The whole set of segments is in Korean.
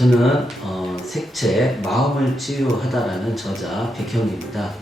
저는 어, 색채 마음을 치유하다라는 저자 백형기입니다.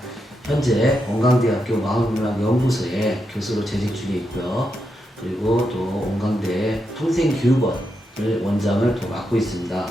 현재 원광대학교 마음문학 연구소에 교수로 재직 중에 있고요. 그리고 또 원광대 평생교육원을 원장을 또 맡고 있습니다.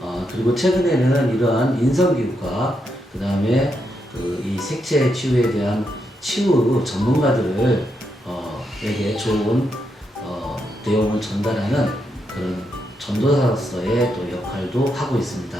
어, 그리고 최근에는 이러한 인성교육과 그 다음에 그 이 색채 치유에 대한 치유 전문가들을 어, 에게 좋은 어, 내용을 전달하는 그런 전도사로서의 또 역할도 하고 있습니다.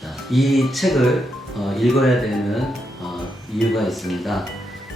자, 이 책을 어, 읽어야 되는 어, 이유가 있습니다.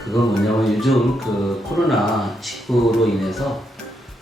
그건 뭐냐면 요즘 그 코로나 19로 인해서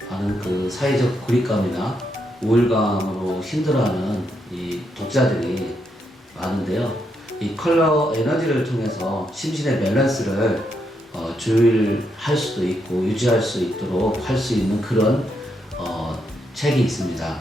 많은 그 사회적 고립감이나 우울감으로 힘들어하는 이 독자들이 많은데요. 이 컬러 에너지를 통해서 심신의 밸런스를 어, 조율할 수도 있고 유지할 수 있도록 할 수 있는 그런 어, 책이 있습니다.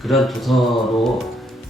그런 도서로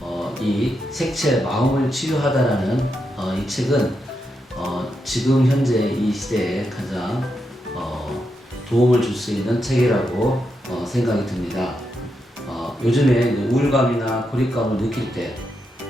어, 이 색채 마음을 치유하다라는 어, 이 책은 어, 지금 현재 이 시대에 가장 어, 도움을 줄 수 있는 책이라고 어, 생각이 듭니다. 어, 요즘에 우울감이나 고립감을 느낄 때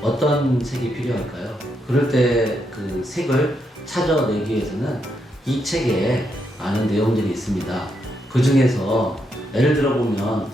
어떤 색이 필요할까요? 그럴 때 그 색을 찾아내기 위해서는 이 책에 많은 내용들이 있습니다. 그 중에서 예를 들어 보면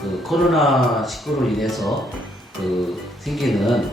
그 코로나 19로 인해서 그 생기는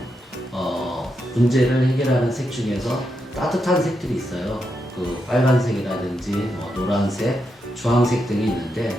어 문제를 해결하는 색 중에서 따뜻한 색들이 있어요. 그 빨간색이라든지 뭐 노란색, 주황색 등이 있는데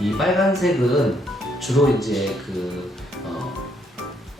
이 빨간색은 주로 이제 그 어,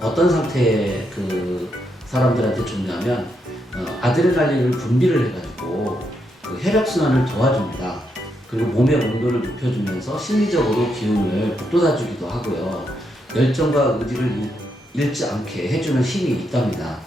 어떤 상태의 그 사람들한테 좋냐면 어, 아드레날린을 분비를 해가지고 그 혈액 순환을 도와줍니다. 그리고 몸의 온도를 높여주면서 심리적으로 기운을 북돋아주기도 하고요. 열정과 의지를 잃- 잃지 않게 해주는 힘이 있답니다.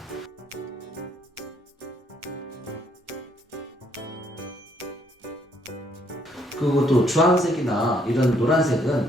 그리고 또 주황색이나 이런 노란색은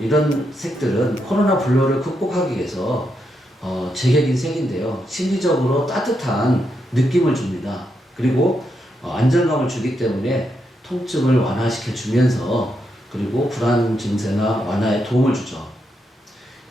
이런 색들은 코로나 블루를 극복하기 위해서 어, 제격인 색인데요. 심리적으로 따뜻한 느낌을 줍니다. 그리고 어, 안정감을 주기 때문에 통증을 완화시켜 주면서 그리고 불안 증세나 완화에 도움을 주죠.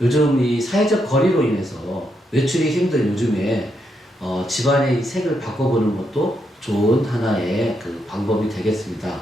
요즘 이 사회적 거리로 인해서 외출이 힘든 요즘에 어, 집안의 이 색을 바꿔보는 것도 좋은 하나의 그 방법이 되겠습니다.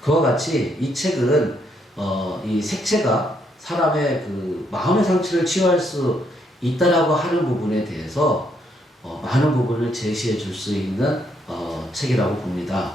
그와 같이 이 책은 어, 이 색채가 사람의 그 마음의 상처를 치유할 수 있다라고 하는 부분에 대해서 어, 많은 부분을 제시해 줄 수 있는 어, 책이라고 봅니다.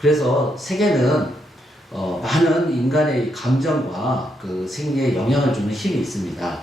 그래서 색에는 어, 많은 인간의 감정과 그 생리에 영향을 주는 힘이 있습니다.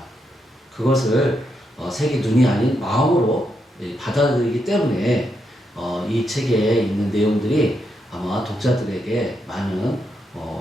그것을 어, 색이 눈이 아닌 마음으로 예, 받아들이기 때문에 어, 이 책에 있는 내용들이 아마 독자들에게 많은 어,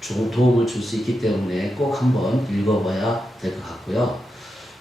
도움을 줄 수 있기 때문에 꼭 한번 읽어봐야 될 것 같고요.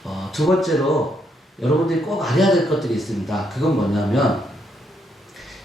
어, 두 번째로 여러분들이 꼭 알아야 될 것들이 있습니다. 그건 뭐냐면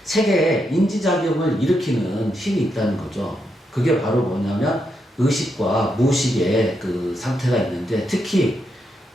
세계에 인지작용을 일으키는 힘이 있다는 거죠. 그게 바로 뭐냐면 의식과 무의식의 그 상태가 있는데 특히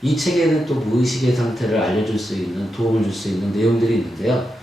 이 책에는 또 무의식의 상태를 알려줄 수 있는 도움을 줄 수 있는 내용들이 있는데요.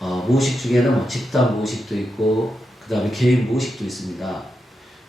어, 무의식 중에는 뭐 집단 무의식도 있고 그 다음에 개인 무의식도 있습니다.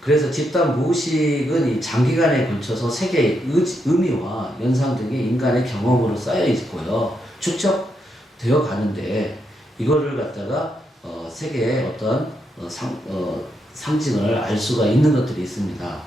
그래서 집단 무의식은 이 장기간에 걸쳐서 세계의 의, 의미와 연상 등의 인간의 경험으로 쌓여 있고요. 축적되어 가는데 이거를 갖다가 어, 세계의 어떤 어, 상, 어, 상징을 알 수가 있는 것들이 있습니다.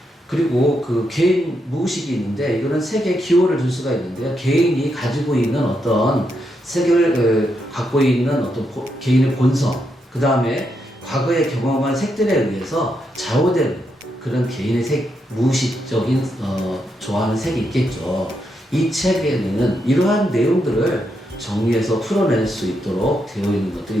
그리고 그 개인 무의식이 있는데 이거는 세계 기호를 줄 수가 있는데요. 개인이 가지고 있는 어떤 세계를 어, 갖고 있는 어떤 보- 개인의 본성, 그 다음에 과거에 경험한 색들에 의해서 좌우된 그런 개인의 색, 무의식적인 어, 좋아하는 색이 있겠죠. 이 책에는 이러한 내용들을 정리해서 풀어낼 수 있도록 되어 있는 것들이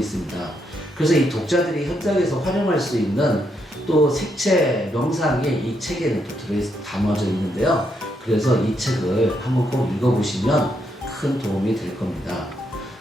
있습니다. 그래서 이 독자들이 현장에서 활용할 수 있는 또 색채 명상이 이 책에는 또 들어 담아져 있는데요. 그래서 이 책을 한번 꼭 읽어보시면 큰 도움이 될 겁니다.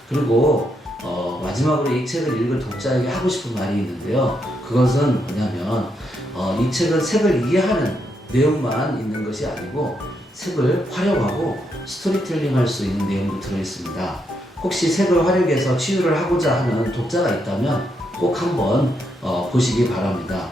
그리고 어, 마지막으로 이 책을 읽을 독자에게 하고 싶은 말이 있는데요. 그것은 뭐냐면 어, 이 책은 색을 이해하는 내용만 있는 것이 아니고 색을 활용하고 스토리텔링 할 수 있는 내용도 들어 있습니다. 혹시 색을 활용해서 치유를 하고자 하는 독자가 있다면 꼭 한번 어, 보시기 바랍니다.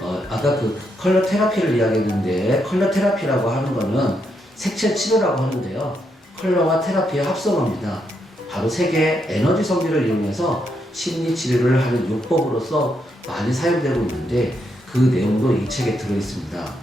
어, 아까 그 컬러 테라피를 이야기했는데 컬러 테라피라고 하는 거는 색채 치료라고 하는데요. 컬러와 테라피의 합성어입니다. 바로 색의 에너지 성질을 이용해서 심리 치료를 하는 요법으로서 많이 사용되고 있는데 그 내용도 이 책에 들어 있습니다.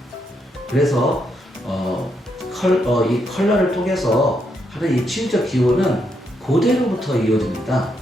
그래서 어, 컬, 어, 이 컬러를 통해서 하는 이 치유적 기호는 고대로부터 이어집니다.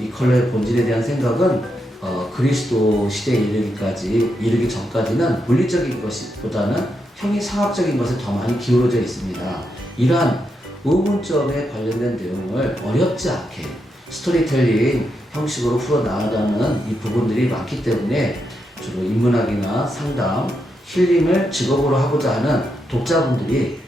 이 컬러의 본질에 대한 생각은 어, 그리스도 시대에 이르기까지 이르기 전까지는 물리적인 것보다는 형이 상학적인 것에 더 많이 기울어져 있습니다. 이러한 의문점에 관련된 내용을 어렵지 않게 스토리텔링 형식으로 풀어 나가는 이 부분들이 많기 때문에 주로 인문학이나 상담, 힐링을 직업으로 하고자 하는 독자분들이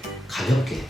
가볍게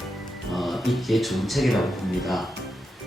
어, 읽기에 좋은 책이라고 봅니다.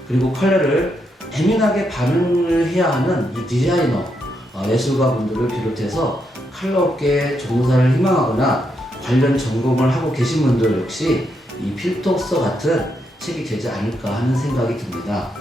그리고 컬러를 예민하게 반응을 해야 하는 이 디자이너, 어, 예술가 분들을 비롯해서 컬러 업계에 종사를 희망하거나 관련 전공을 하고 계신 분들 역시 이 필독서 같은 책이 되지 않을까 하는 생각이 듭니다.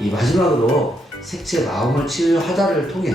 이 마지막으로 색채 마음을 치유하다를 통해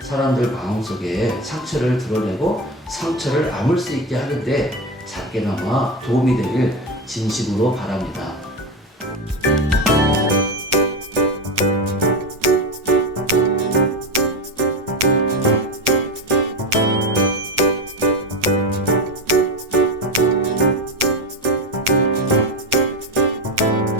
사람들 마음속에 상처를 드러내고 상처를 아물 수 있게 하는데 작게나마 도움이 되길 진심으로 바랍니다.